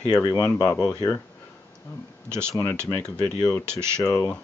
Hey everyone, Bobo here. Um, just wanted to make a video to show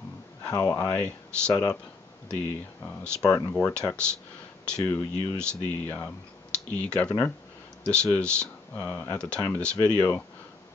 um, how I set up the uh, Spartan Vortex to use the um, e-governor. This is, uh, at the time of this video,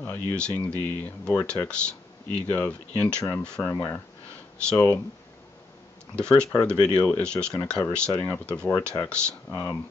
uh, using the Vortex eGov interim firmware. So the first part of the video is just going to cover setting up the Vortex. Um,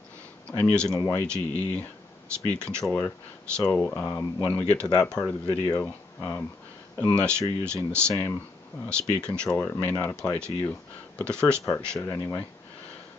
I'm using a YGE speed controller. So um, when we get to that part of the video, um, unless you're using the same uh, speed controller, it may not apply to you. But the first part should anyway.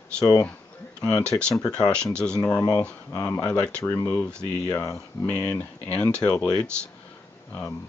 So uh, take some precautions as normal. Um, I like to remove the uh, main and tail blades. Um,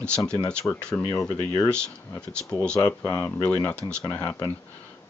it's something that's worked for me over the years. If it spools up, um, really nothing's going to happen.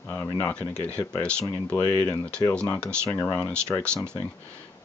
Uh, you're not going to get hit by a swinging blade and the tail's not going to swing around and strike something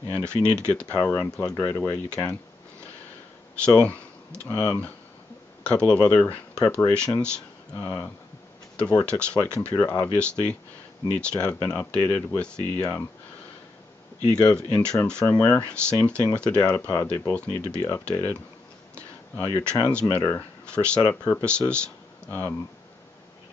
and if you need to get the power unplugged right away you can. So um, a couple of other preparations. Uh, the Vortex flight computer obviously needs to have been updated with the um, eGov interim firmware. Same thing with the DataPod, they both need to be updated. Uh, your transmitter, for setup purposes, um,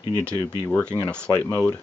you need to be working in a flight mode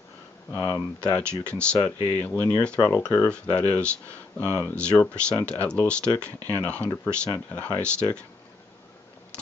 um, that you can set a linear throttle curve that is 0% uh, at low stick and 100% at high stick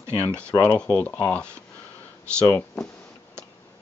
and throttle hold off. So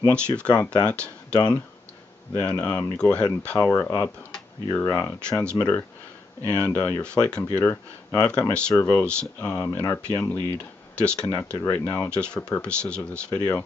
once you've got that done then um, you go ahead and power up your uh, transmitter and uh, your flight computer. Now I've got my servos um, and RPM lead disconnected right now just for purposes of this video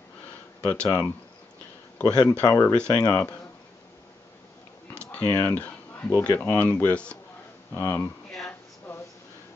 but um, go ahead and power everything up and we'll get on with um,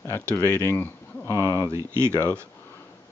activating uh, the eGov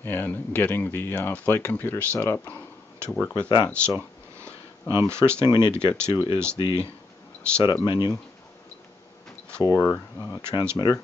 and getting the uh, flight computer set up to work with that. So um, first thing we need to get to is the setup menu for uh, transmitter.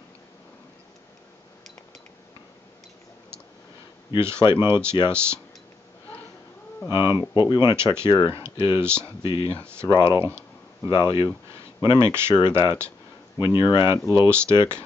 Use flight modes, yes. Um, what we want to check here is the throttle value. You want to make sure that when you're at low stick,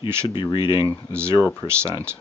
you should be reading 0%.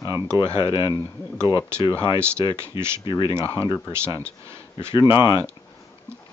Um, go ahead and go up to high stick, you should be reading 100%. If you're not,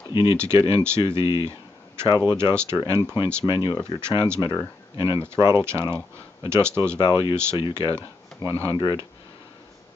you need to get into the travel adjust or endpoints menu of your transmitter and in the throttle channel, adjust those values so you get 100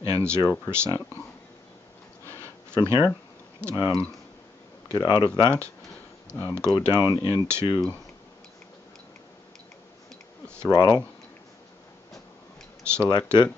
and 0%. From here, um, get out of that. Um, go down into throttle, select it,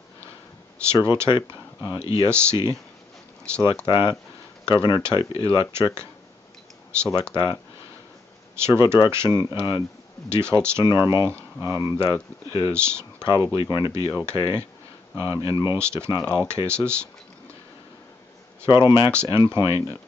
servo type uh, ESC, select that, governor type electric, select that. Servo direction uh, defaults to normal, um, that is probably going to be okay um, in most if not all cases. Throttle max endpoint,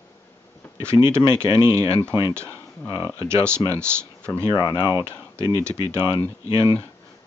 if you need to make any endpoint uh, adjustments from here on out, they need to be done in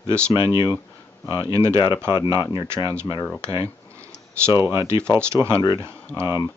this menu uh, in the DataPod, not in your transmitter, okay? So uh, defaults to 100. Um,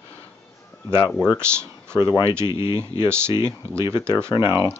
that works for the YGE ESC. Leave it there for now.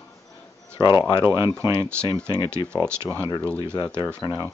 Throttle idle endpoint, same thing, it defaults to 100. We'll leave that there for now.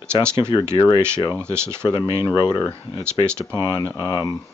It's asking for your gear ratio. This is for the main rotor. It's based upon um,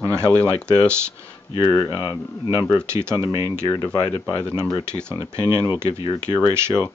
on a heli like this, your uh, number of teeth on the main gear divided by the number of teeth on the pinion will give you your gear ratio.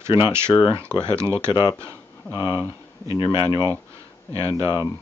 If you're not sure, go ahead and look it up uh, in your manual and um,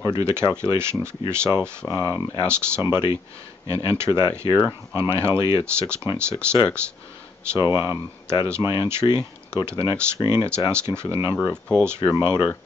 or do the calculation yourself. Um, ask somebody and enter that here. On my heli, it's 6.66. So um, that is my entry. Go to the next screen. It's asking for the number of poles of your motor.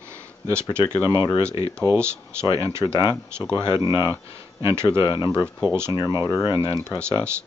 This particular motor is 8 poles, so I entered that. So go ahead and uh, enter the number of poles in your motor and then press S.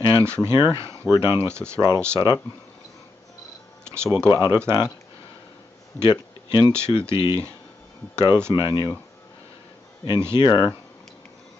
And from here, we're done with the throttle setup. So we'll go out of that, get into the Gov menu. In here,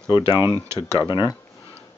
go down to Governor,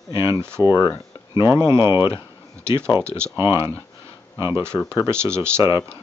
and for normal mode, default is on, uh, but for purposes of setup,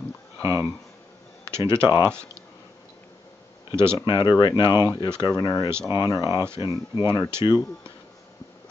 um, change it to off it doesn't matter right now if governor is on or off in one or two.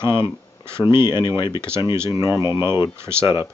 Um, for me anyway, because I'm using normal mode for setup.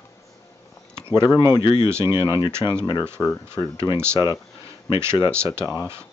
whatever mode you're using in on your transmitter for, for doing setup, make sure that's set to off.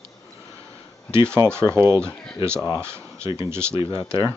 Default for hold is off, so you can just leave that there.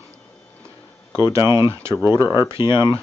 Go down to rotor RPM.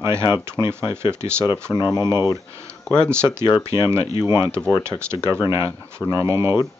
I have 2550 set up for normal mode. Go ahead and set the RPM that you want the vortex to govern at for normal mode.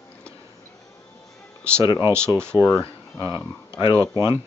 Set it also for um, idle up 1.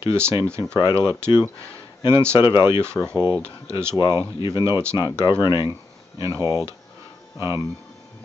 Do the same thing for idle up 2 and then set a value for hold as well even though it's not governing in hold um,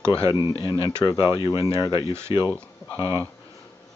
go ahead and, and, enter a value in there that you feel uh,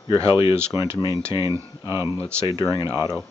your heli is going to maintain um, let's say during an auto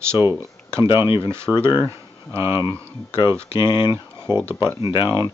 so come down even further um, gov gain hold the button down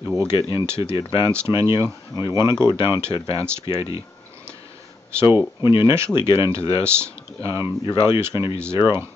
it will get into the advanced menu and we want to go down to advanced PID so when you initially get into this, um, your value is going to be zero.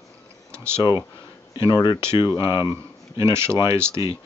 So in order to um, initialize the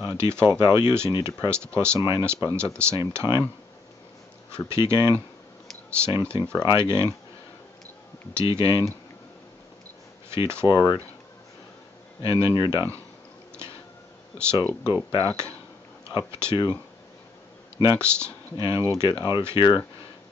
uh, default values, you need to press the plus and minus buttons at the same time. For P gain, same thing for I gain, D gain, feed forward, and then you're done. So go back up to next, and we'll get out of here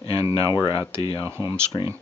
and now we're at the uh, home screen.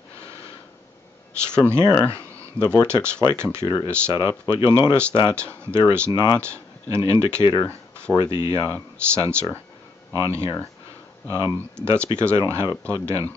So from here, the Vortex flight computer is set up, but you'll notice that there is not an indicator for the uh, sensor on here. Um, that's because I don't have it plugged in.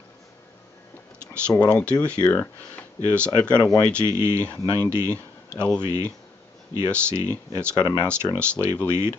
So what I'll do here is I've got a YGE 90 LV ESC. It's got a master and a slave lead.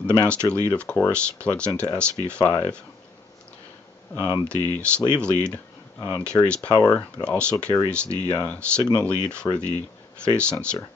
The master lead, of course, plugs into SV5, um, the slave lead um, carries power, but it also carries the uh, signal lead for the phase sensor.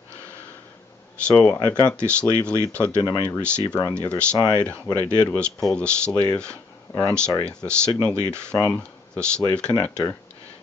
So I've got the slave lead plugged into my receiver on the other side. What I did was pull the slave, or I'm sorry, the signal lead from the slave connector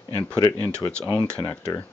and put it into its own connector.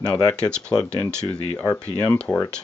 Now that gets plugged into the RPM port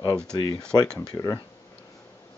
of the flight computer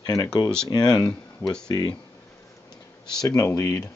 and it goes in with the signal lead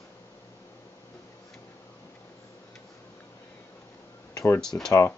towards the top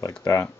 like that.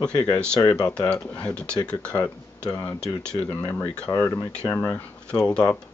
Okay guys, sorry about that. I had to take a cut uh, due to the memory card of my camera filled up.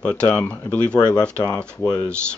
But um, I believe where I left off was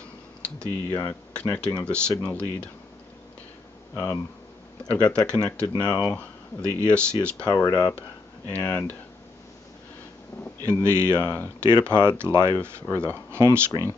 the uh, connecting of the signal lead. Um, I've got that connected now the ESC is powered up and in the uh, Datapod live or the home screen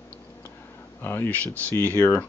uh, you should see here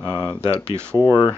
uh, that before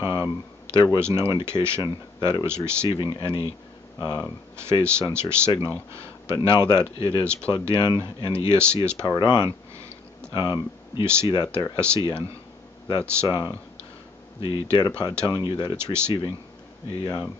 um, there was no indication that it was receiving any um, phase sensor signal but now that it is plugged in and the ESC is powered on um, you see that there SEN that's uh, the Datapod telling you that it's receiving a um,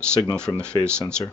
signal from the phase sensor.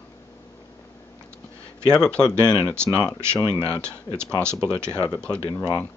If you have it plugged in and it's not showing that, it's possible that you have it plugged in wrong.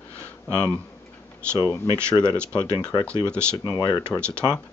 Um, so make sure that it's plugged in correctly with the signal wire towards the top,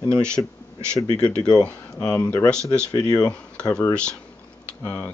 and then we should should be good to go. Um, the rest of this video covers uh,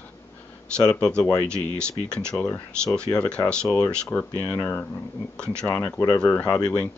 setup of the YGE speed controller. So if you have a Castle or Scorpion or Kontronik, whatever Hobbywing,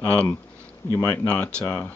um, you might not uh,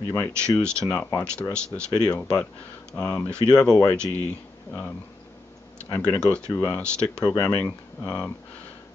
you might choose to not watch the rest of this video. But um, if you do have a YGE, um, I'm going to go through uh, stick programming, um,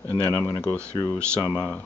and then I'm going to go through some uh,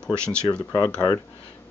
portions here of the prog card.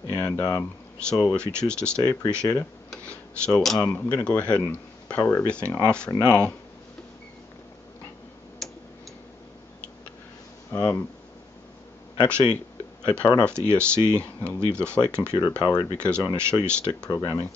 And um, so if you choose to stay, appreciate it. So um, I'm going to go ahead and power everything off for now. Um, actually, I powered off the ESC and leave the flight computer powered because I want to show you stick programming.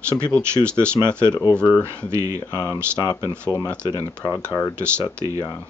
Some people choose this method over the um, stop and full method in the prog card to set the uh,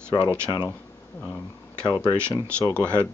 throttle channel um, calibration. So I'll go ahead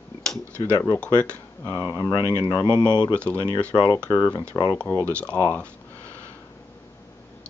through that real quick. Uh, I'm running in normal mode with the linear throttle curve and throttle hold is off.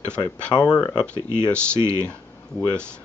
If I power up the ESC with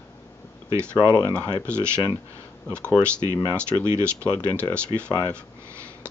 the throttle in the high position, of course the master lead is plugged into SV5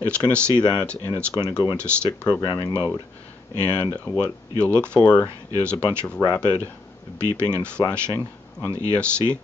it's going to see that and it's going to go into stick programming mode. And what you'll look for is a bunch of rapid beeping and flashing on the ESC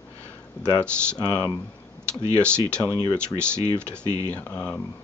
that's um, the ESC telling you it's received the um,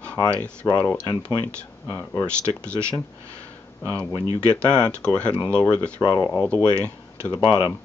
high throttle endpoint uh, or stick position. Uh, when you get that, go ahead and lower the throttle all the way to the bottom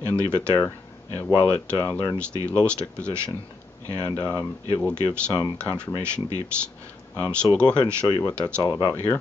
and leave it there uh, while it uh, learns the low stick position and um, it will give some confirmation beeps. Um, so we'll go ahead and show you what that's all about here.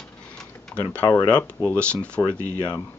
I'm going to power it up. We'll listen for the um,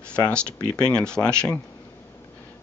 fast beeping and flashing,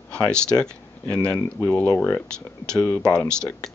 high stick, and then we will lower it to bottom stick.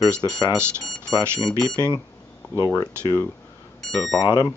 There's the fast flashing and beeping. Lower it to the bottom.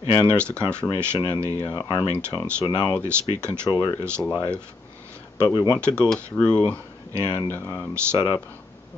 And there's the confirmation and the uh, arming tone. So now the speed controller is live. But we want to go through and um, set up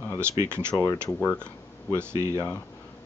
uh, the speed controller to work with the uh,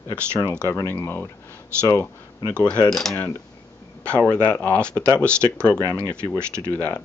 external governing mode. So I'm going to go ahead and power that off, but that was stick programming if you wish to do that.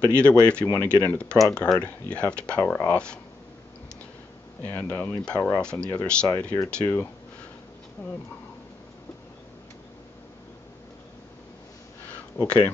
But either way, if you want to get into the prog card, you have to power off. And uh, let me power off on the other side here too. Um, okay,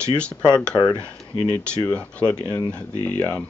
to use the prog card, you need to plug in the um,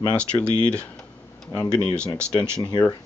master lead. I'm going to use an extension here.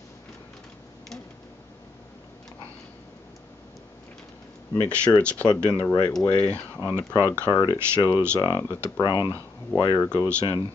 Make sure it's plugged in the right way. On the prog card it shows uh, that the brown wire goes in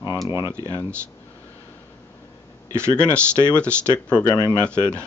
on one of the ends. If you're going to stay with the stick programming method,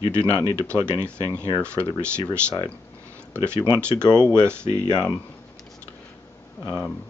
you do not need to plug anything here for the receiver side. But if you want to go with the um, um,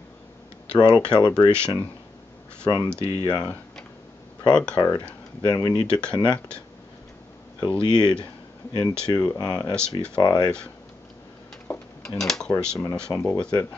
throttle calibration from the uh, prog card, then we need to connect a lead into uh, SV5 and of course I'm going to fumble with it.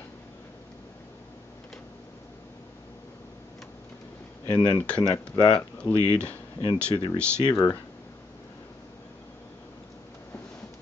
And then connect that lead into the receiver.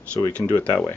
So we can do it that way.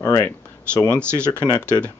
Alright, so once these are connected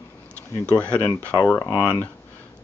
you can go ahead and power on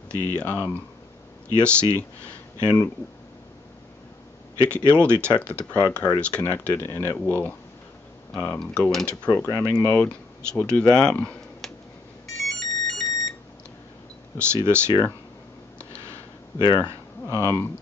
the um, ESC and it, it will detect that the prog card is connected and it will um, go into programming mode. So we'll do that. You'll see this here. There. Um,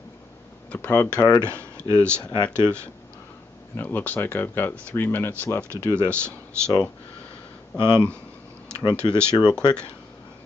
the prog card is active and it looks like I've got three minutes left to do this. So um, run through this here real quick.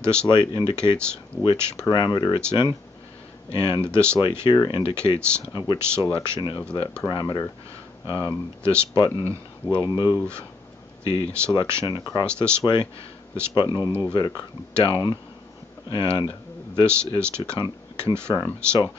This light indicates which parameter it's in and this light here indicates uh, which selection of that parameter. Um, this button will move the selection across this way. This button will move it down and this is to con confirm. So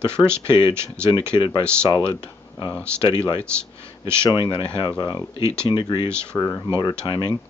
the first page is indicated by solid uh, steady lights. It's showing that I have uh, 18 degrees for motor timing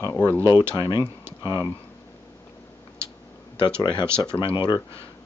uh, or low timing. Um, that's what I have set for my motor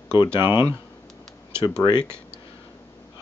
go down to brake.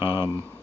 Um,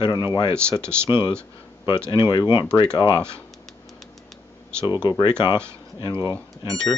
I don't know why it's set to smooth, but anyway, we want brake off. So we'll go brake off and we'll enter.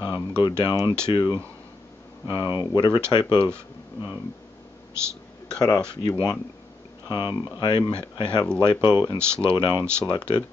Um, go down to uh, whatever type of um, cutoff you want. Um, I'm, I have LiPo and slow down selected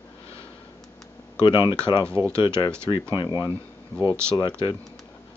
go down to cutoff voltage, I have 3.1 volts selected.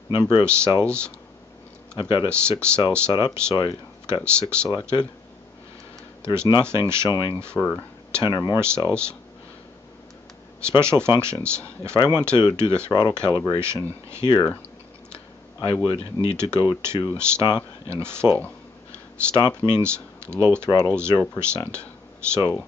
Number of cells, I've got a 6 cell setup, so I've got 6 selected. There's nothing showing for 10 or more cells. Special functions. If I want to do the throttle calibration here, I would need to go to stop and full. Stop means low throttle, 0%. So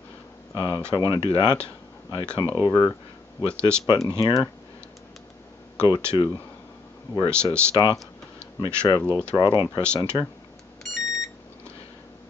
uh, if I want to do that, I come over with this button here, go to where it says stop, make sure I have low throttle and press enter.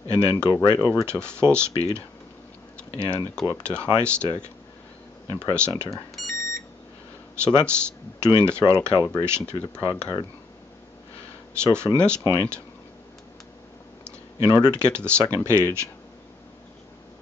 And then go right over to full speed and go up to high stick and press enter. So that's doing the throttle calibration through the prog card. So from this point, in order to get to the second page,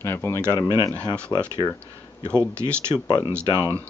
and I've only got a minute and a half left here, you hold these two buttons down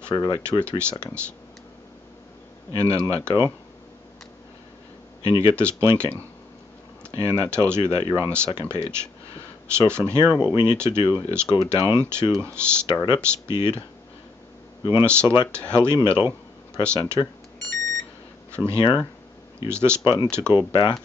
for like two or three seconds and then let go and you get this blinking and that tells you that you're on the second page. So from here what we need to do is go down to startup speed. We want to select heli middle, press enter. From here use this button to go back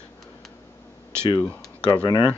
to governor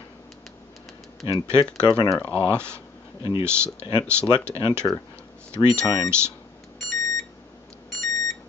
and pick governor off and you select enter three times.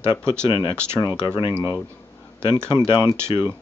That puts it in external governing mode. Then come down to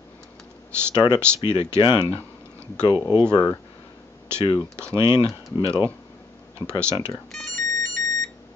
startup speed again, go over to plane middle and press enter.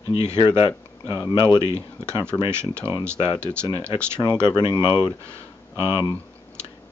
And you hear that uh, melody, the confirmation tones, that it's in an external governing mode. Um,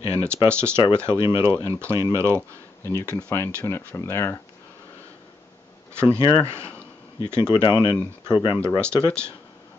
and it's best to start with heli middle and plane middle, and you can fine tune it from there. From here, you can go down and program the rest of it.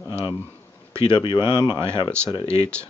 Um, PWM, I have it set at 8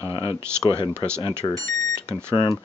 uh, just go ahead and press enter to confirm.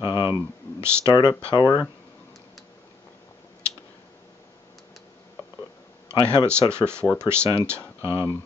Um, startup power. I have it set for 4%. Um,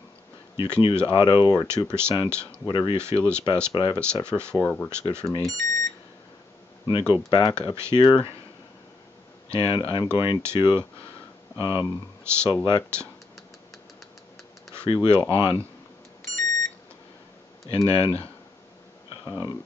you can use auto or 2%, whatever you feel is best, but I have it set for 4. Works good for me. I'm going to go back up here and I'm going to um, select freewheel on and then um,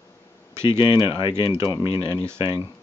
P gain and I gain don't mean anything.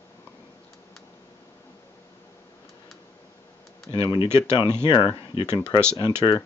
And then when you get down here, you can press enter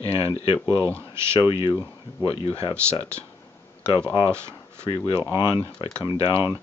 and it will show you what you have set. Gov off, freewheel on. If I come down,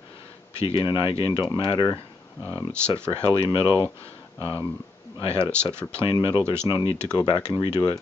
P gain and I gain don't matter. Um, it's set for heli middle. Um, I had it set for plane middle. There's no need to go back and redo it.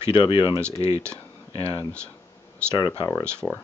PWM is 8 and startup power is for.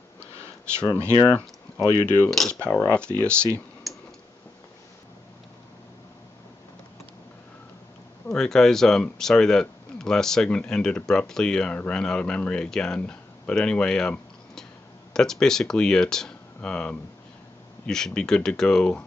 So from here, all you do is power off the ESC. Alright guys, um, sorry that last segment ended abruptly, uh, ran out of memory again. But anyway, um, that's basically it. Um, you should be good to go.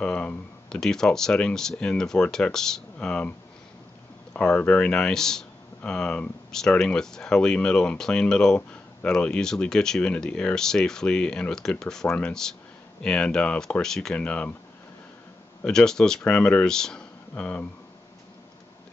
Um, the default settings in the Vortex um, are very nice, um, starting with heli middle and plane middle that'll easily get you into the air safely and with good performance. And uh, of course, you can um, adjust those parameters um,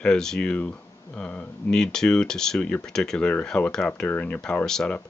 as you uh, need to to suit your particular helicopter and your power setup.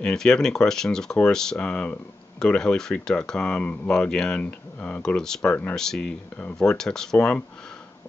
And if you have any questions, of course, uh, go to helifreak.com, log in, uh, go to the Spartan RC uh, Vortex forum,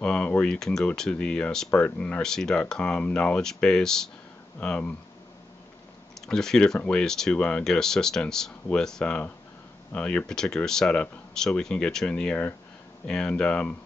uh, or you can go to the SpartanRC.com knowledge base. Um, there's a few different ways to uh, get assistance with uh, uh, your particular setup so we can get you in the air and um,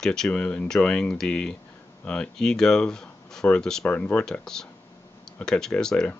get you enjoying the uh, eGov for the Spartan Vortex. I'll catch you guys later.